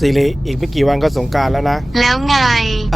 สิริอีกไม่กี่วันก็สงกรารแล้วนะ แล้วไง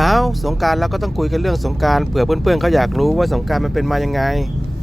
อ้าวสงกรารแล้วก็ต้องคุยกันเรื่องสงกรารเผื่อเพื่อนๆเขาอยากรู้ว่าสงกรารมันเป็นมายังไง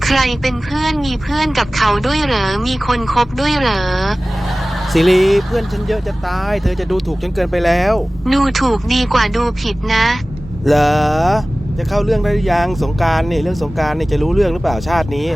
ใครเป็นเพื่อนมีเพื่อนกับเขาด้วยเหรอ มีคนคบด้วยเหรอสิริเพื่อนฉันเยอะจะตาย เธอจะดูถูกฉันเกินไปแล้ว ดูถูกดีกว่าดูผิดนะ เหรอ จะเข้าเรื่องได้หรือยังสงกรารนี่เรื่องสงกรารนี่จะรู้เรื่องหรือเปล่าชาตินี้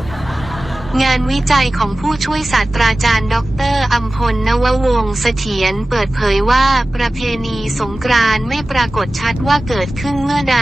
งานวิจัยของผู้ช่วยศาสตราจารย์ดอกเตอรอัมพลนววงศ์เสถียรเปิดเผยว่าประเพณีสงกรานต์ไม่ปรากฏชัดว่าเกิดขึ้นเมื่อใด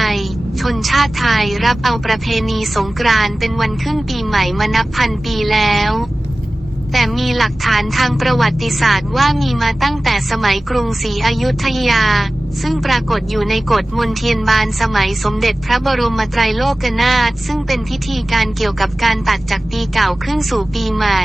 ชนชาติไทยรับเอาประเพณีสงกรานต์เป็นวันขึ้นปีใหม่มานับพันปีแล้ว แต่มีหลักฐานทางประวัติศาสตร์ว่ามีมาตั้งแต่สมัยกรุงศรีอยุธยา ซึ่งปรากฏอยู่ในกฎมนเทียนบานสมัยสมเด็จพระบรมไตรโลกนาถซึ่งเป็นพิธีการเกี่ยวกับการตัดจากปีเก่าขึ้นสู่ปีใหม่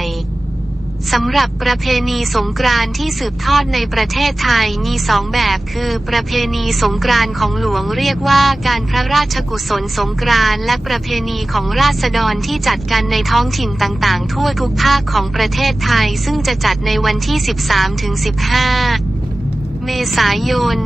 สำหรับประเพณีสงกรานต์ที่สืบทอดในประเทศไทยมีสองแบบ คือประเพณีสงกรานต์ของหลวงเรียกว่าการพระราชกุศลสงกรานต์และประเพณีของราษฎรที่จัดกันในท้องถิ่นต่างๆ ทั่วทุกภาคของประเทศไทยซึ่งจะจัดในวันที่ 13-15 เมษายน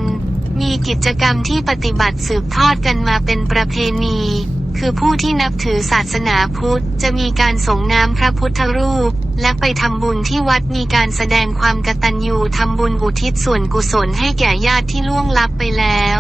กิจกรรมที่ปฏิบัติสืบทอดกันมาเป็นประเพณี คือผู้ที่นับถือศาสนาพุทธ จะมีการส่งน้ำพระพุทธรูป และไปทำบุญที่วัดมีการแสดงความกตัญญูทำบุญอุทิศส่วนกุศลให้แก่ญาติที่ล่วงลับไปแล้ว